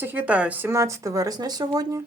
Всіх вітаю, 17 вересня сьогодні.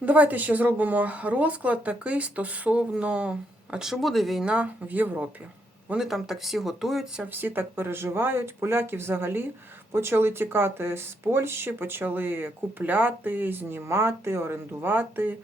Давайте ще зробимо розклад такий стосовно, а чи буде війна в Європі. Вони там так всі готуються, всі так переживають. Поляки взагалі почали тікати з Польщі, почали купляти, знімати, орендувати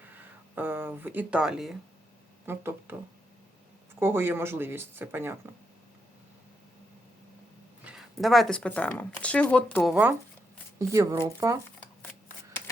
е, в Італії. Ну, тобто, в кого є можливість, це понятно. Давайте спитаємо, чи готова Європа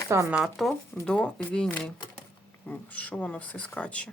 та НАТО до війни? Що воно все скаче?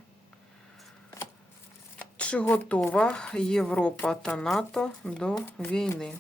Чи готова Європа та НАТО до війни?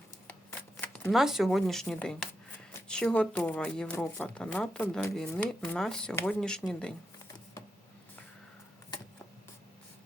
На сьогоднішній день. Чи готова Європа та НАТО до війни на сьогоднішній день?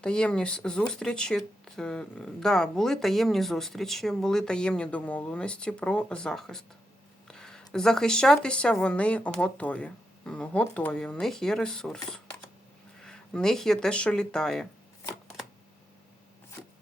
Таємні зустрічі. Да, були таємні зустрічі, були таємні домовленості про захист. Захищатися вони готові. Ну, готові, в них є ресурс. В них є те, що літає.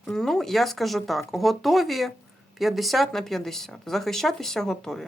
Ну, я скажу так: готові 50 на 50. Захищатися готові.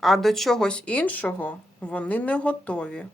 А до чогось іншого вони не готові.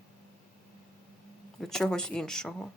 До чогось іншого.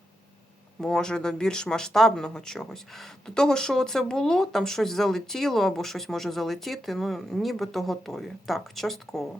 Може, до більш масштабного чогось. До того, що це було, там щось залетіло або щось може залетіти, ну, нібито готові. Так, частково.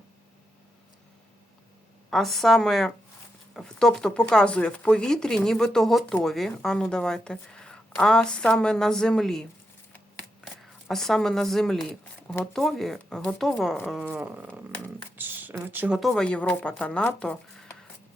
А саме, тобто показує в повітрі, нібито готові. А ну давайте. А саме на землі. А саме на землі готові, готова, е, чи готова Європа та НАТО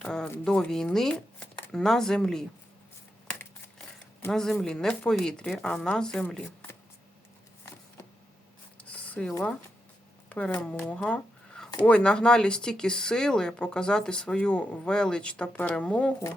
е, до війни на землі? На землі, не в повітрі, а на землі. Сила, перемога. Ой, нагнали стільки сили показати свою велич та перемогу,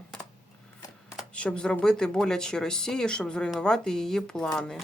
щоб зробити боляче Росії, щоб зруйнувати її плани.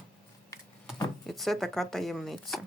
І це така таємниця.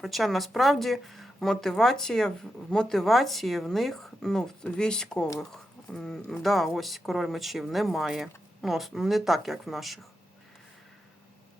Хоча насправді мотивація, мотивації в них, ну, військових, да, ось король мечів немає. Ну, не так, як в наших.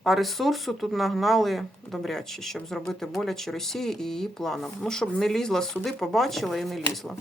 А ресурсу тут нагнали добряче, щоб зробити боляче Росії і її планам. Ну, щоб не лізла сюди, побачила і не лізла.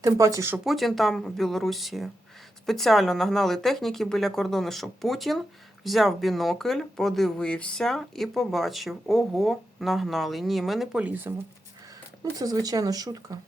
Тим паче, що Путін там, в Білорусі, спеціально нагнали техніки біля кордону, щоб Путін взяв бінокль, подивився і побачив: ого, нагнали. Ні, ми не поліземо. Ну, це, звичайно, шутка.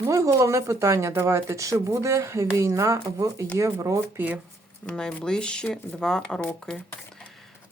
Ну і головне питання, давайте. Чи буде війна в Європі найближчі два роки?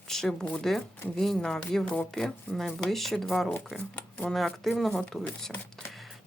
Чи буде війна в Європі найближчі два роки? Вони активно готуються.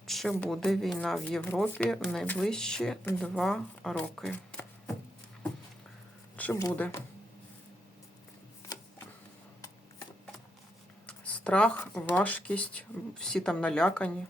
Чи буде війна в Європі найближчі два роки? Чи буде? Страх, важкість, всі там налякані.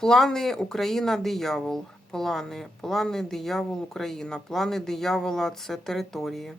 Плани Україна диявол. Плани. Плани диявол Україна. Плани диявола це території.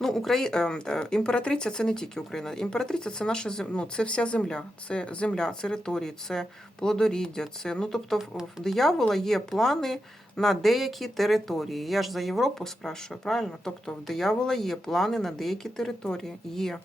Ну, Украї... е, е, імператриця це не тільки Україна. Імператриця це наша зем... ну, це вся земля. Це земля, території, це плодоріддя. Це... Ну, тобто в диявола є плани на деякі території. Я ж за Європу спрашую, правильно? Тобто в диявола є плани на деякі території. Є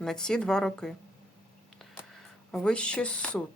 на ці два роки. Вищий суд.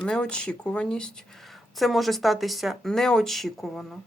Неочікуваність. Це може статися неочікувано.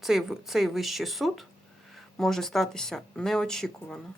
Цей, цей вищий суд може статися неочікувано.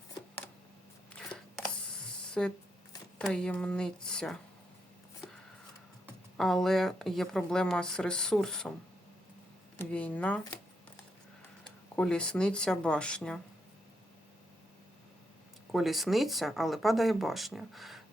Це таємниця. Але є проблема з ресурсом. Війна, колісниця, башня. Колісниця, але падає башня.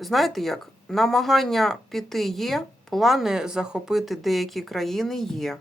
Знаєте як? Намагання піти є, плани захопити деякі країни є.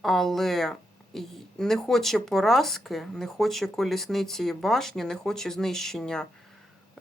Але не хоче поразки, не хоче колісниці і башні, не хоче знищення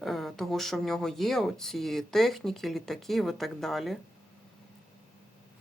е, того, що в нього є, оці техніки, літаків і так далі.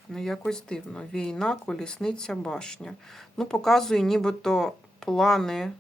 Ну, якось дивно. Війна, колісниця, башня. Ну, показує, нібито плани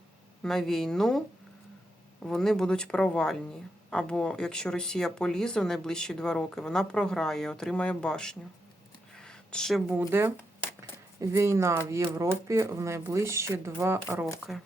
на війну, вони будуть провальні. Або якщо Росія полізе в найближчі два роки, вона програє, отримає башню. Чи буде війна в Європі в найближчі два роки?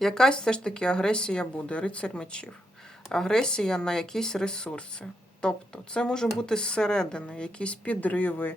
Якась все ж таки агресія буде, рицарь мечів. Агресія на якісь ресурси. Тобто, це може бути зсередини, якісь підриви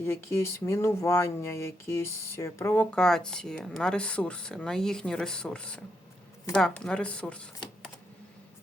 якісь мінування, якісь е, провокації на ресурси, на їхні ресурси. Да, на ресурси.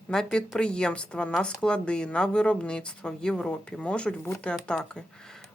На підприємства, на склади, на виробництво в Європі можуть бути атаки.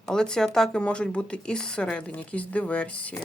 Але ці атаки можуть бути і зсередини, якісь диверсії.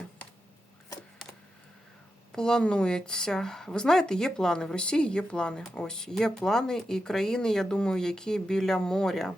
Планується. Ви знаєте, є плани. В Росії є плани. Ось, є плани і країни, я думаю, які біля моря.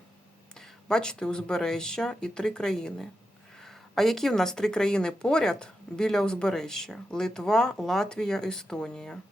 Бачите, узбережжя і три країни. А які в нас три країни поряд біля узбережжя? Литва, Латвія, Естонія.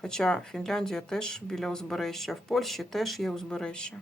Хоча Фінляндія теж біля узбережжя, в Польщі теж є узбережжя.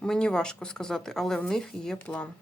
Мені важко сказати, але в них є план.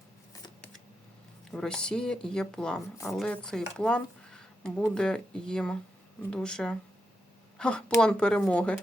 В Росії є план. Але цей план буде їм дуже. Ха, план перемоги.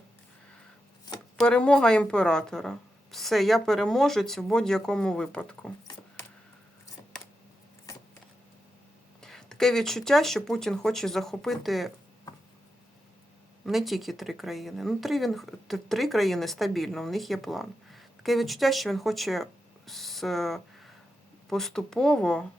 Перемога імператора. Все, я переможець в будь-якому випадку. Таке відчуття, що Путін хоче захопити не тільки три країни. Ну, три, він, три країни стабільно, в них є план. Таке відчуття, що він хоче з, поступово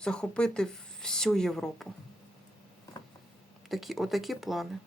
захопити всю Європу. Такі, отакі плани.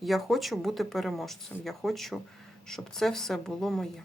Я хочу бути переможцем. Я хочу, щоб це все було моє.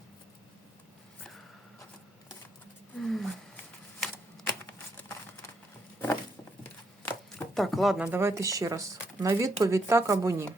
Так, ладно, давайте ще раз. На відповідь так або ні.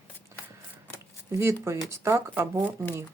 Відповідь так або ні.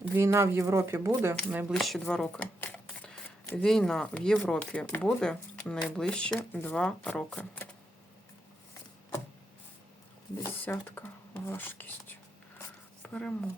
Війна в Європі буде найближчі два роки. Війна в Європі буде найближчі два роки. Десятка, важкість, перемога.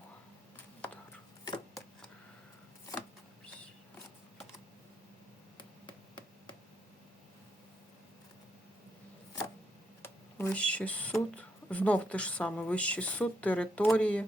Вищий суд. Знов те ж саме. Вищий суд, території,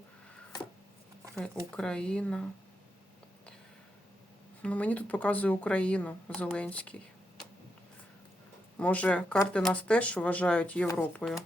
Україна. Ну, мені тут показує Україну, Зеленський. Може, карти нас теж вважають Європою.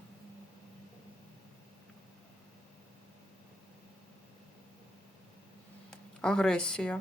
Агресія.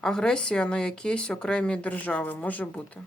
Агресія на якісь окремі держави може бути.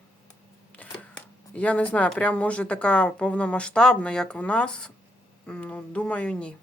Я не знаю, прям може така повномасштабна, як в нас. Ну, думаю, ні.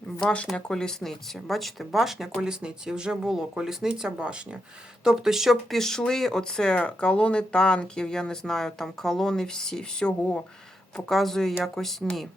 Башня колісниці. Бачите, башня колісниці. Вже було. Колісниця башня. Тобто, щоб пішли оце колони танків, я не знаю, там колони всі, всього, показує якось ні.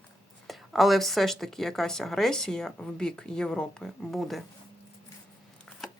Але все ж таки якась агресія в бік Європи буде.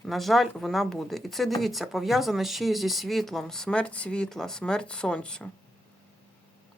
На жаль, вона буде. І це дивіться, пов'язано ще й зі світлом, смерть світла, смерть сонцю.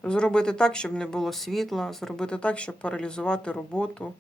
Зробити так, щоб не було світла, зробити так, щоб паралізувати роботу.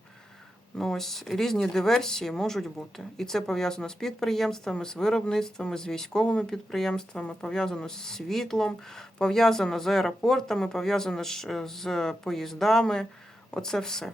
Ну, ось різні диверсії можуть бути. І це пов'язано з підприємствами, з виробництвами, з військовими підприємствами, пов'язано з світлом, пов'язано з аеропортами, пов'язано е, з поїздами. Оце все.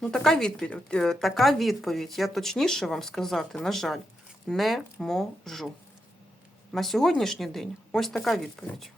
Ну, така відповідь, е, така відповідь, я точніше вам сказати, на жаль, не можу. На сьогоднішній день ось така відповідь.